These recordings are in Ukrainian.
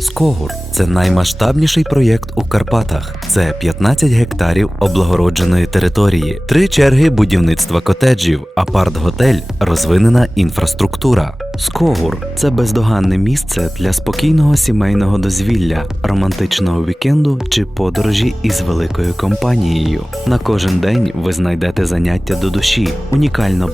Скогур це наймасштабніший проєкт у Карпатах. Це 15 гектарів облагородженої території, три черги будівництва котеджів, апарт-готель, розвинена інфраструктура. Скогур це бездоганне місце для спокійного сімейного дозвілля, романтичного вікенду чи подорожі із великою компанією. На кожен день ви знайдете заняття до душі, унікально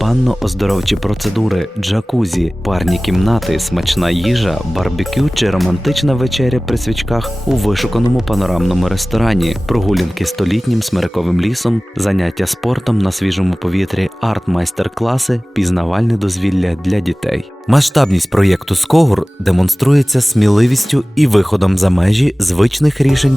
банно-оздоровчі процедури, джакузі, парні кімнати, смачна їжа, барбекю чи романтична вечеря при свічках у вишуканому панорамному ресторані, прогулянки столітнім смерековим лісом, заняття спортом на свіжому повітрі, арт-майстер-класи, пізнавальне дозвілля для дітей. Масштабність проєкту Скогур демонструється сміливістю і виходом за межі звичних рішень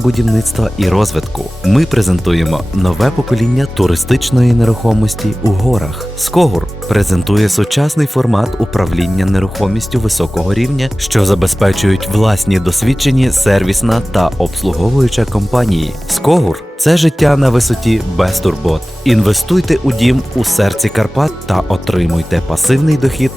будівництва і розвитку. Ми презентуємо нове покоління туристичної нерухомості у горах. Скогур презентує сучасний формат управління нерухомістю високого рівня, що забезпечують власні досвідчені сервісна та обслуговуюча компанії. Скогур це життя на висоті без турбот. Інвестуйте у дім у серці Карпат та отримуйте пасивний дохід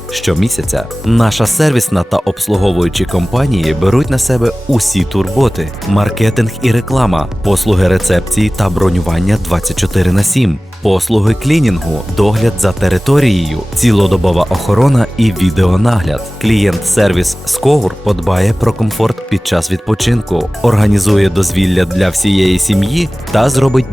щомісяця. Наша сервісна та обслуговуючі компанії беруть на себе усі турботи, маркетинг і реклама, послуги рецепції та бронювання 24 на 7. Послуги клінінгу, догляд за територією, цілодобова охорона і відеонагляд. Клієнт-сервіс Скогур подбає про комфорт під час відпочинку, організує дозвілля для всієї сім'ї та зробить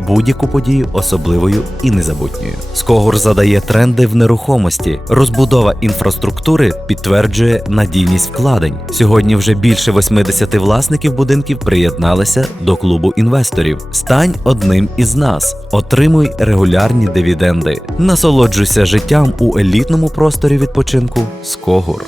будь-яку подію особливою і незабутньою. Скогур задає тренди в нерухомості. Розбудова інфраструктури підтверджує надійність вкладень. Сьогодні вже більше 80 власників будинків приєдналися до клубу інвесторів. Стань одним із нас, отримуй регулярні дивіденди, насолоджуйся життям у елітному просторі відпочинку Скогур.